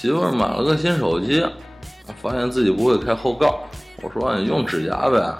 媳妇儿买了个新手机，发现自己不会开后盖。我说你用指甲呗，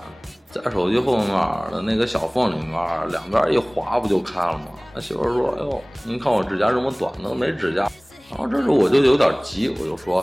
在手机后面的那个小缝里面，两边一划不就开了吗？那媳妇儿说：“哎呦，您看我指甲这么短，都没指甲。”然后这时候我就有点急，我就说：“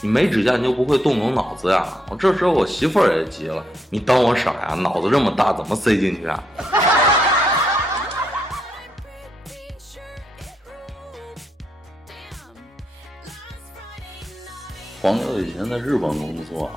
你没指甲，你就不会动动脑子呀？”我这时候我媳妇儿也急了：“你当我傻呀？脑子这么大，怎么塞进去啊？”黄牛以前在日本工作。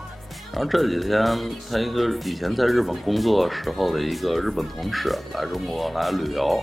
然后这几天，他一个以前在日本工作时候的一个日本同事来中国来旅游，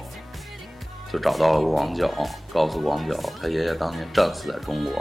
就找到了广九，告诉广九他爷爷当年战死在中国，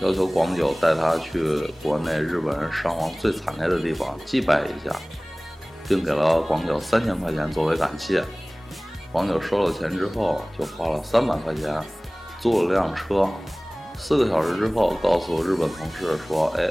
要求广九带他去国内日本人伤亡最惨烈的地方祭拜一下，并给了广九三千块钱作为感谢。广九收了钱之后，就花了三百块钱租了辆车，四个小时之后告诉日本同事说：“哎，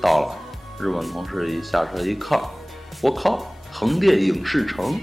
到了。”日本同事一下车一看，我靠，横店影视城！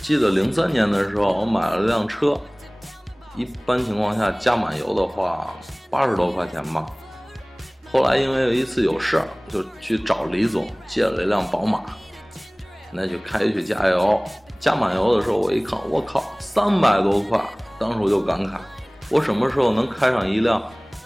记得零三年的时候，我买了辆车，一般情况下加满油的话八十多块钱吧。后来因为有一次有事儿，就去找李总借了一辆宝马，那就开去加油。加满油的时候，我一看，我靠，三百多块！当时我就感慨，我什么时候能开上一辆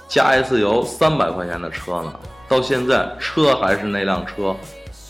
加一次油三百块钱的车呢？到现在车还是那辆车，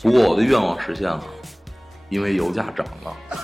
不过我的愿望实现了，因为油价涨了。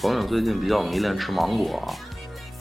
朋友最近比较迷恋吃芒果，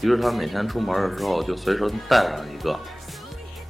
于是他每天出门的时候就随身带上一个。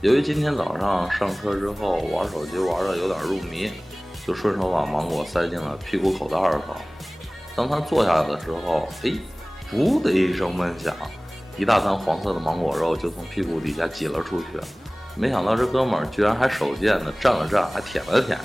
由于今天早上上车之后玩手机玩的有点入迷，就顺手把芒果塞进了屁股口袋里头。当他坐下来的时候，哎，噗的一声闷响，一大滩黄色的芒果肉就从屁股底下挤了出去。没想到这哥们儿居然还手贱的蘸了蘸，还舔了舔，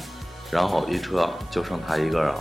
然后一车就剩他一个人了。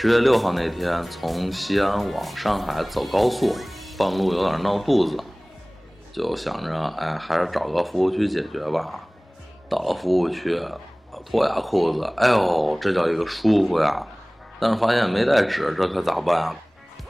十月六号那天，从西安往上海走高速，半路有点闹肚子，就想着，哎，还是找个服务区解决吧。到了服务区，脱下裤子，哎呦，这叫一个舒服呀！但是发现没带纸，这可咋办啊？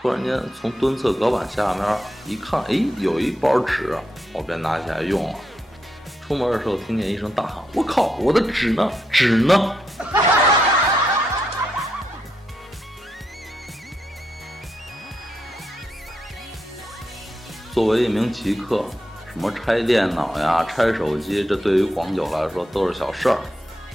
突然间，从蹲厕隔板下面一看，哎，有一包纸，我便拿起来用了。出门的时候，听见一声大喊：“我靠，我的纸呢？纸呢？”作为一名极客，什么拆电脑呀、拆手机，这对于广九来说都是小事儿。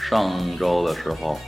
上周的时候，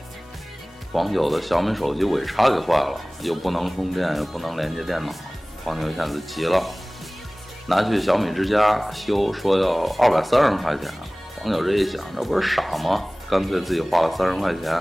广九的小米手机尾插给坏了，又不能充电，又不能连接电脑，黄九一下子急了，拿去小米之家修，说要二百三十块钱。黄九这一想，这不是傻吗？干脆自己花了三十块钱，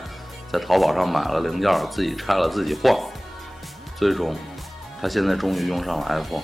在淘宝上买了零件，自己拆了自己换。最终，他现在终于用上了 iPhone。